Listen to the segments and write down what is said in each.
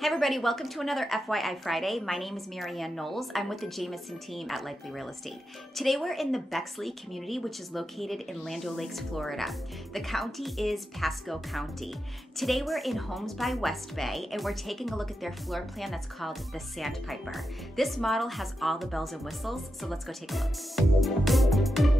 Hi everybody, welcome to another FYI Friday. My name is Marianne Knowles. I'm with the Jamison team at Likely Real Estate. Today we're in the Bexley community, which is located in Land O'Lakes, Florida. The county is Pasco County. Today we're in Homes by West Bay and we're taking a look at their floor plan that's called the Sandpiper. This model has all the bells and whistles, so let's go take a look.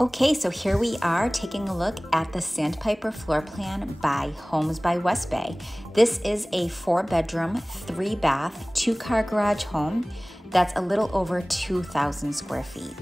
Okay, so here we are taking a look at the Sandpiper floor plan by Homes by West Bay. This is a four bedroom, three bath, two car garage home that's a little over 2,000 square feet.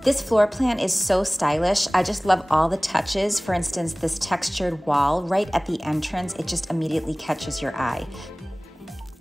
This floor plan is so stylish. I just love all the touches. For instance, this textured wall right at the entrance, it just immediately catches your eye.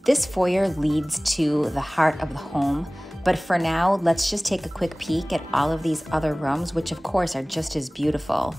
This foyer leads to the heart of the home but for now, let's just take a quick peek at all of these other rooms, which of course are just as beautiful.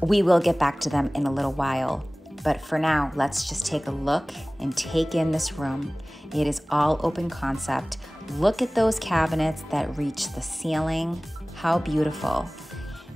We will get back to them in a little while. But for now, let's just take a look and take in this room. It is all open concept. Look at those cabinets that reach the ceiling. How beautiful.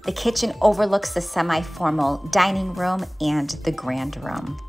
The kitchen overlooks the semi formal dining room and the grand room.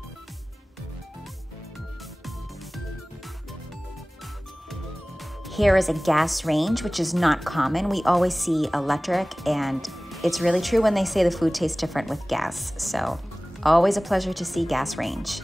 Here is a gas range, which is not common. We always see electric, and it's really true when they say the food tastes different with gas. So, always a pleasure to see gas range.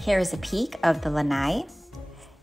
Here is a peek of the lanai,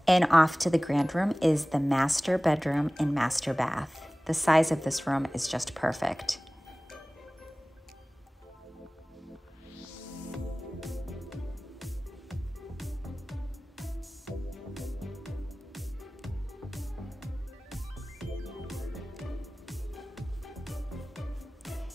and off to the grand room is the master bedroom and master bath. The size of this room is just perfect.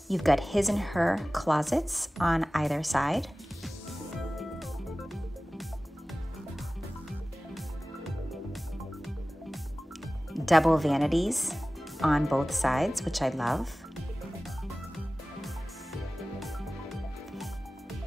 You've got his and her closets on either side. Double vanities on both sides, which I love.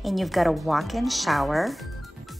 And you've got a walk-in shower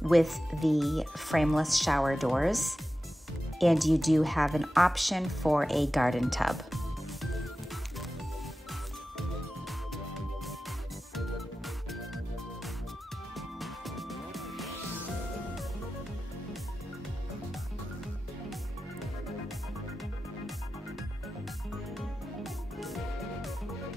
with the frameless shower doors. And you do have an option for a garden tub.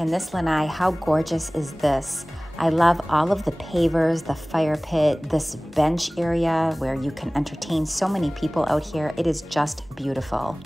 And this lanai, how gorgeous is this? I love all of the pavers, the fire pit, this bench area where you can entertain so many people out here. It is just beautiful.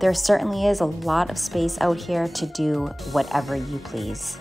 There certainly is a lot of space out here to do whatever you please.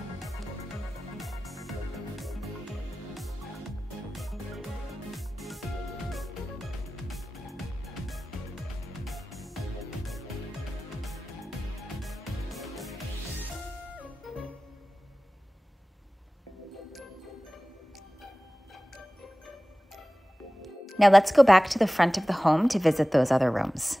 Now let's go back to the front of the home to visit those other rooms.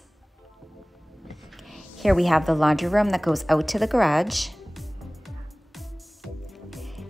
Here we have the laundry room that goes out to the garage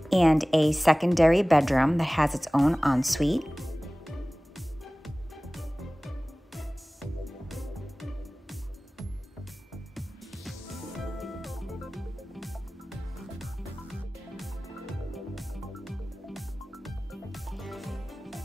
and a secondary bedroom that has its own ensuite.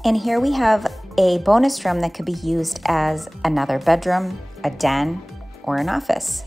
And here we have a bonus room that could be used as another bedroom, a den, or an office.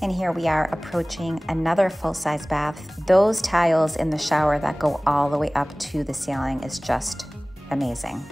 And here we are approaching another full-size bath. Those tiles in the shower that go all the way up to the ceiling is just amazing.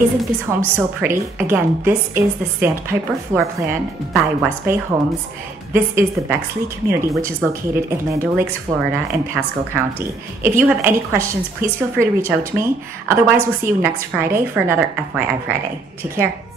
Isn't this home so pretty? Again, this is the Sandpiper floor plan by West Bay Homes. This is the Bexley community, which is located in Land O'Lakes, Florida, in Pasco County. If you have any questions, please feel free to reach out to me. Otherwise, we'll see you next Friday for another FYI Friday. Take care.